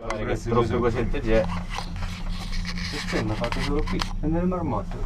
Pare che troppe cosette c'è. Che stenno fatto solo qui, è nel marmotto.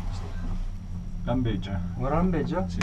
Lampeggia. Un rambeggio? Sì.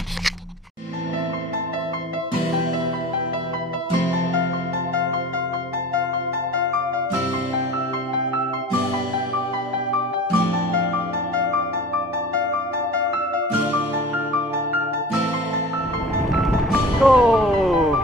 Oh!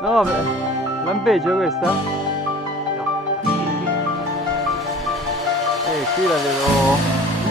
No, beh, lampeggio questa? Qui la vedo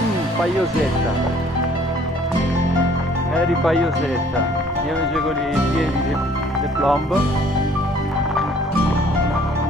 mm, paiosetta. Eri paiosetta. Io invece con i piedi di, di plomb.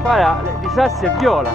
Guarda, di sassi è viola.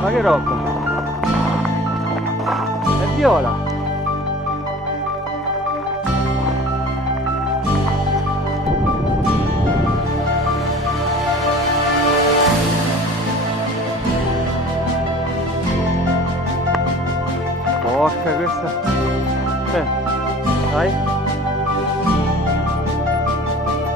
Ma che roba? È viola.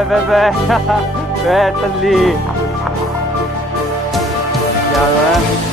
Beh, beh, beh, beh, beh, beh. Aspetta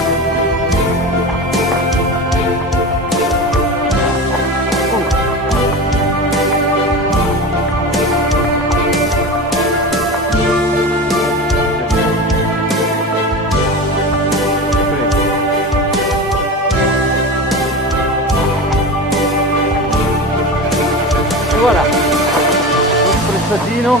voilà, un prestatino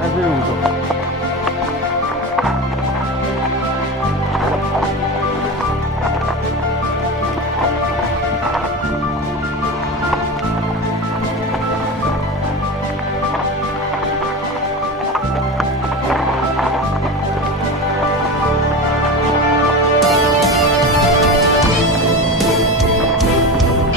è venuto.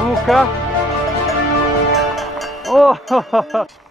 Samuca. Oh!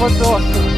foto.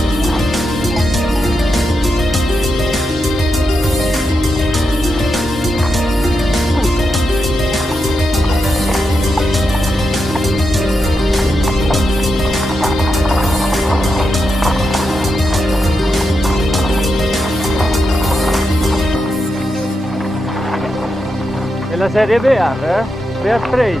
Série BR, ah, né? BA3.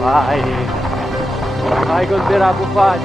Vai. Vai, Gonderabu, vai.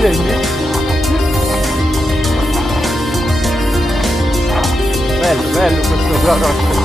Senti? Bello, bello questo Garrosh.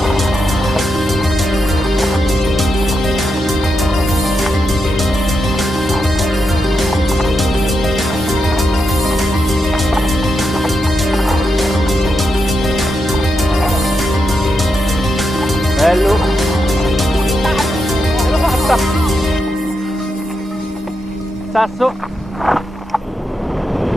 Bello. Sasso.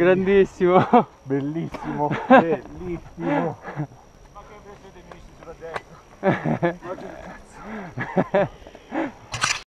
Grandissimo. Bellissimo, bellissimo. Ma che invece dei miei sulla destra. Ma che cazzo.